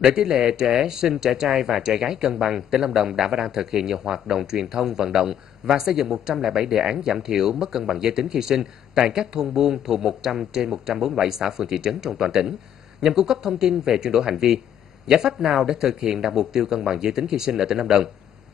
Để tỷ lệ trẻ sinh trẻ trai và trẻ gái cân bằng, tỉnh Lâm Đồng đã và đang thực hiện nhiều hoạt động truyền thông, vận động và xây dựng 107 đề án giảm thiểu mất cân bằng giới tính khi sinh tại các thôn buôn thuộc 100 trên 147 xã phường thị trấn trong toàn tỉnh, nhằm cung cấp thông tin về chuyển đổi hành vi. Giải pháp nào để thực hiện đạt mục tiêu cân bằng giới tính khi sinh ở tỉnh Lâm Đồng?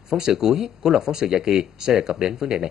Phóng sự cuối của loạt phóng sự dài kỳ sẽ đề cập đến vấn đề này.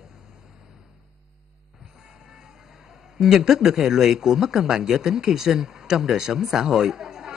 Nhận thức được hệ lụy của mất cân bằng giới tính khi sinh trong đời sống xã hội,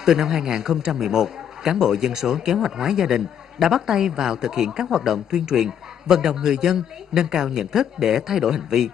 từ năm 2011, cán bộ dân số kế hoạch hóa gia đình đã bắt tay vào thực hiện các hoạt động tuyên truyền, vận động người dân nâng cao nhận thức để thay đổi hành vi.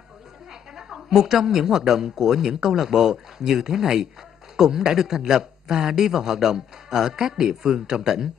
Một trong những hoạt động của những câu lạc bộ như thế này cũng đã được thành lập và đi vào hoạt động ở các địa phương trong tỉnh.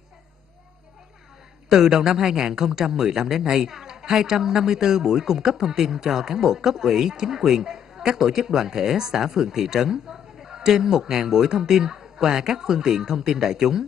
Từ đầu năm 2015 đến nay, 254 buổi cung cấp thông tin cho cán bộ cấp ủy, chính quyền, các tổ chức đoàn thể xã phường thị trấn. Trên 1.000 buổi thông tin qua các phương tiện thông tin đại chúng,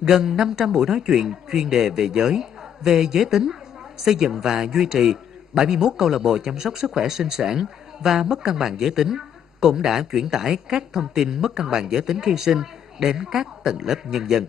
gần 500 buổi nói chuyện chuyên đề về giới, về giới tính, xây dựng và duy trì 71 câu lạc bộ chăm sóc sức khỏe sinh sản và mất cân bằng giới tính cũng đã chuyển tải các thông tin mất cân bằng giới tính khi sinh đến các tầng lớp nhân dân.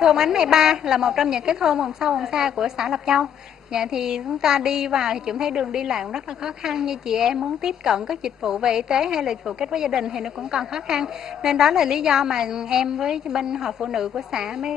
Thôn Ánh 13 là một trong những cái thôn vùng sâu vùng xa của xã Lập Châu. Dạ thì chúng ta đi vào thì chúng thấy đường đi lại cũng rất là khó khăn như chị em muốn tiếp cận các dịch vụ về y tế hay là dịch vụ kết với gia đình thì nó cũng còn khó khăn. Nên đó là lý do mà em với bên hội phụ nữ của xã mới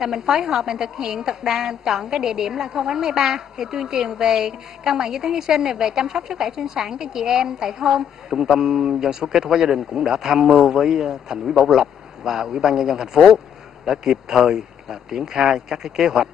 là mình phối hợp, mình thực hiện thực đà chọn cái địa điểm là thôn Ánh 13 thì tuyên truyền về cân bằng giới tính khi sinh này, về chăm sóc sức khỏe sinh sản cho chị em tại thôn. Trung tâm dân số kết với gia đình cũng đã tham mưu với ờ, thành ủy Bảo Lộc và ủy ban nhân dân thành phố đã kịp thời là triển khai các cái kế hoạch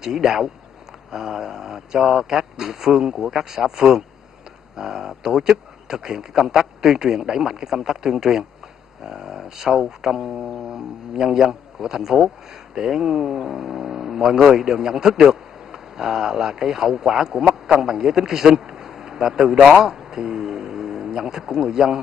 chỉ đạo À, cho các địa phương của các xã phường à, tổ chức thực hiện cái công tác tuyên truyền đẩy mạnh cái công tác tuyên truyền à, sâu trong nhân dân của thành phố để mọi người đều nhận thức được à, là cái hậu quả của mất cân bằng giới tính khi sinh. Và từ đó thì nhận thức của người dân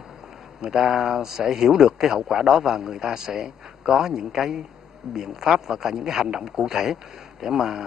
người ta sẽ hiểu được cái hậu quả đó và người ta sẽ có những cái biện pháp và cả những cái hành động cụ thể để mà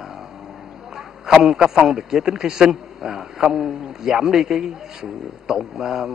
không có phân biệt giới tính khi sinh à, không giảm đi cái sự tổn à,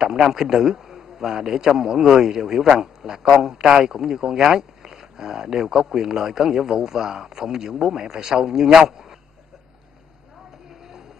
trọng nam khinh nữ và để cho mỗi người đều hiểu rằng là con trai cũng như con gái à, đều có quyền lợi, có nghĩa vụ và phụng dưỡng bố mẹ về sau như nhau.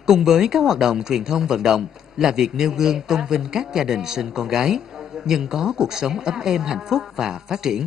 Cùng với các hoạt động truyền thông vận động là việc nêu gương tôn vinh các gia đình sinh con gái, nhưng có cuộc sống ấm êm, hạnh phúc và phát triển.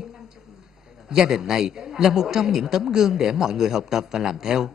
Gia đình này là một trong những tấm gương để mọi người học tập và làm theo.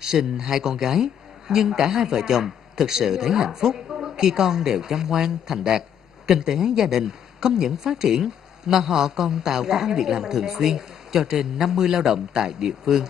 Sinh hai con gái, nhưng cả hai vợ chồng thực sự thấy hạnh phúc khi con đều chăm ngoan, thành đạt. Kinh tế gia đình không những phát triển mà họ còn tạo công ăn việc làm thường xuyên cho trên 50 lao động tại địa phương.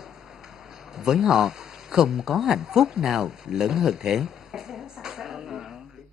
Với họ, không có hạnh phúc nào lớn hơn thế.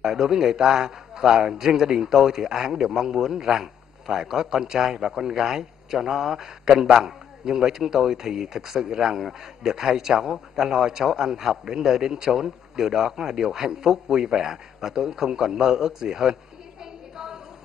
À, đối với người ta và riêng gia đình tôi thì ai cũng đều mong muốn rằng phải có con trai và con gái cho nó cân bằng nhưng với chúng tôi thì thực sự rằng được hai cháu đã lo cháu ăn học đến nơi đến chốn điều đó cũng là điều hạnh phúc vui vẻ và tôi cũng không còn mơ ước gì hơn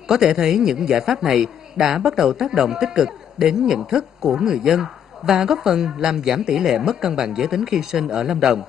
có thể thấy những giải pháp này đã bắt đầu tác động tích cực đến nhận thức của người dân và góp phần làm giảm tỷ lệ mất cân bằng giới tính khi sinh ở Lâm Đồng.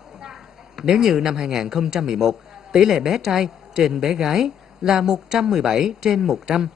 Nếu như năm 2011, tỷ lệ bé trai trên bé gái là 117 trên 100,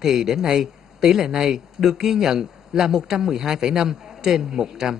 thì đến nay Tỷ lệ này được ghi nhận là 112,5 trên 100.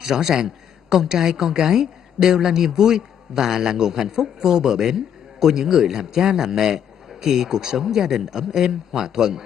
Rõ ràng, con trai con gái đều là niềm vui và là nguồn hạnh phúc vô bờ bến của những người làm cha làm mẹ khi cuộc sống gia đình ấm êm hòa thuận.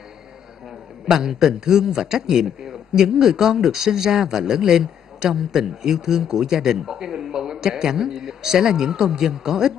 Bằng tình thương và trách nhiệm, những người con được sinh ra và lớn lên trong tình yêu thương của gia đình chắc chắn sẽ là những công dân có ích.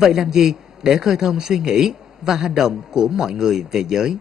Vậy làm gì để khơi thông suy nghĩ và hành động của mọi người về giới?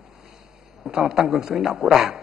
tăng cường sự lãnh đạo của đảng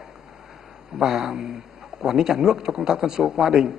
và quản lý nhà nước cho công tác dân số gia đình.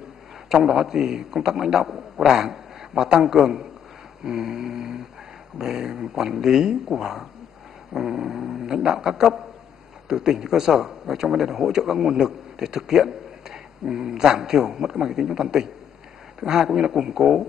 Trong đó thì công tác lãnh đạo của đảng và tăng cường về quản lý của lãnh đạo các cấp từ tỉnh đến cơ sở và trong vấn đề là hỗ trợ các nguồn lực để thực hiện giảm thiểu mất cân bằng giới tính trong toàn tỉnh. Thứ hai cũng như là củng cố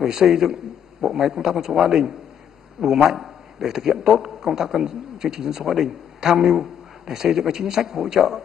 rồi xây dựng bộ máy công tác dân số gia đình đủ mạnh để thực hiện tốt công tác dân, chương trình dân số gia đình, tham mưu để xây dựng các chính sách hỗ trợ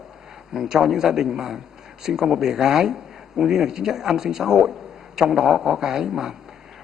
cho những gia đình mà sinh con một bé gái, cũng như là chính sách an sinh xã hội. Trong đó có cái mà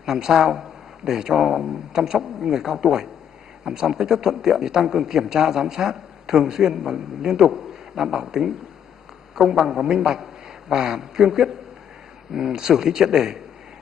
làm sao để cho chăm sóc người cao tuổi, làm sao một cách rất thuận tiện để tăng cường kiểm tra, giám sát thường xuyên và liên tục, đảm bảo tính công bằng và minh bạch và kiên quyết xử lý triệt để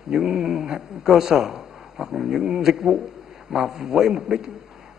những cơ sở hoặc những dịch vụ mà với mục đích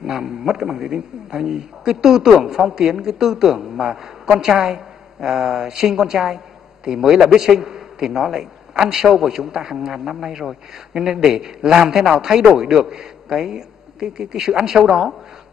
làm mất cái bằng giới tính thai nhi. Cái tư tưởng phong kiến, cái tư tưởng mà con trai uh, sinh con trai thì mới là biết sinh thì nó lại ăn sâu vào chúng ta hàng ngàn năm nay rồi. Nên để làm thế nào thay đổi được cái cái cái, cái sự ăn sâu đó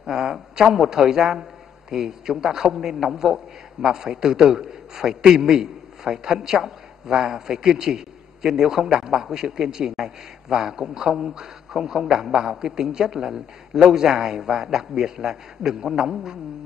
uh, trong một thời gian thì chúng ta không nên nóng vội mà phải từ từ, phải tỉ mỉ, phải thận trọng và phải kiên trì chứ nếu không đảm bảo cái sự kiên trì này và cũng không không không đảm bảo cái tính chất là lâu dài và đặc biệt là đừng có nóng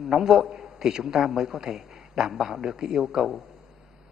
nóng vội thì chúng ta mới có thể đảm bảo được cái yêu cầu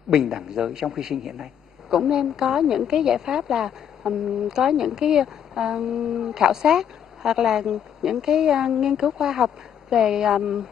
bình đẳng giới trong khi sinh hiện nay. Cũng nên có những cái giải pháp là um, có những cái um, khảo sát hoặc là những cái uh, nghiên cứu khoa học về um,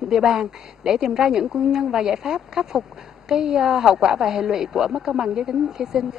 địa bàn để tìm ra những nguyên nhân và giải pháp khắc phục cái ờ, hậu quả và hệ lụy của mất cân bằng giới tính khi sinh.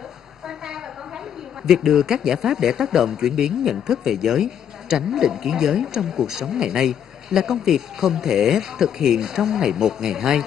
Việc đưa các giải pháp để tác động chuyển biến nhận thức về giới, tránh định kiến giới trong cuộc sống ngày nay là công việc không thể thực hiện trong ngày một ngày hai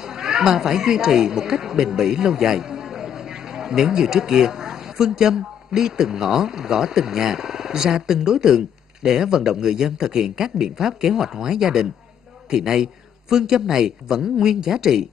mà phải duy trì một cách bền bỉ lâu dài. Nếu như trước kia, phương châm đi từng ngõ, gõ từng nhà, ra từng đối tượng để vận động người dân thực hiện các biện pháp kế hoạch hóa gia đình, thì nay phương châm này vẫn nguyên giá trị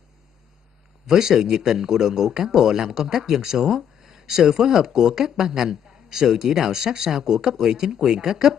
với sự nhiệt tình của đội ngũ cán bộ làm công tác dân số, sự phối hợp của các ban ngành, sự chỉ đạo sát sao của cấp ủy chính quyền các cấp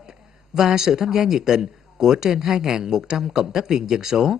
và sự tham gia nhiệt tình của trên 2.100 cộng tác viên dân số.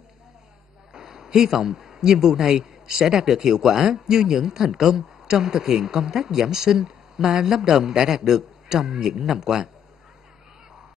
Hy vọng nhiệm vụ này sẽ đạt được hiệu quả như những thành công trong thực hiện công tác giảm sinh mà Lâm Đồng đã đạt được trong những năm qua.